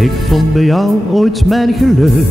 Ik vond bij jou ooit mijn geluk.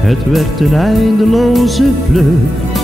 Het werd een eindeloze vlucht.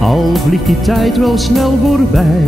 Al vliegt die tijd wel snel voorbij.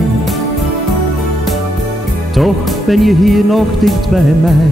Toch ben je hier nog dicht bij mij.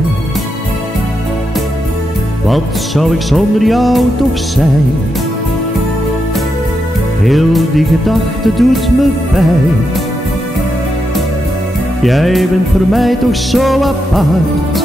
Wat zou ik zonder jou toch zijn? Heel die gedachte doet me pijn. Jij bent voor mij toch zo apart.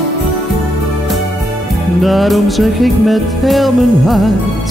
Daarom zeg ik met heel mijn hart.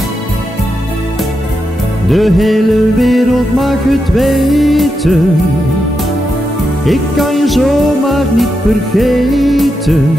De hele wereld mag het weten. Ik kan je zomaar niet vergeten.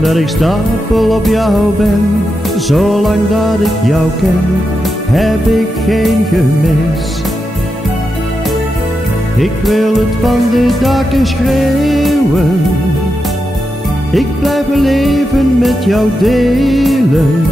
Dat ik stapel op jou ben, zolang dat ik jou ken, heb ik geen gemis. Ik wil het van de daken schreeuwen. Ik blijf mijn leven met jou delen.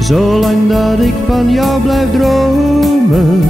Zolang dat ik van jou blijf dromen,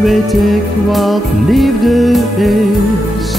weet ik wat liefde is.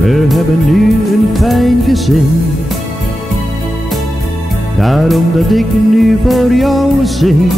We hebben nu een fijn gezin. Daarom dat ik nu voor jou zing.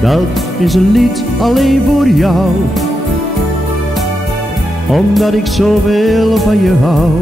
Dat is een lied alleen voor jou. Omdat ik zoveel van je hou.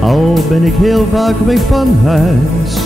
Al ben ik heel vaak weg van huis.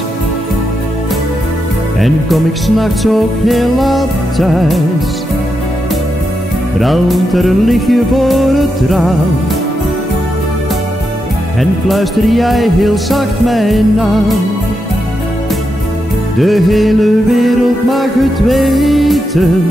En kom ik s'nachts ook heel laat thuis. Brandt er een lichtje voor het raam. En fluister jij heel zacht mijn naam. De hele wereld mag het weten.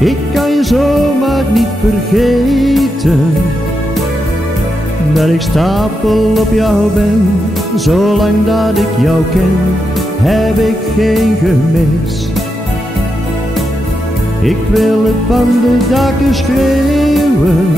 Ik kan je zomaar niet vergeten. Dat ik stapel op jou ben, zolang dat ik jou ken, heb ik geen gemis. Ik wil het van de daken schreeuwen.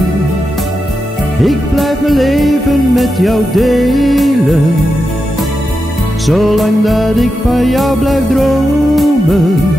Ik blijf mijn leven met jou delen. Zolang dat ik van jou blijf dromen,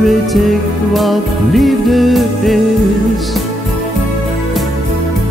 weet ik wat liefde is.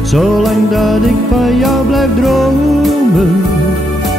Zolang dat ik van jou blijf dromen,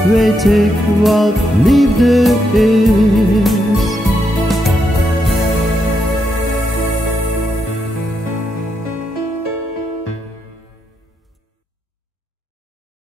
weet ik wat liefde is.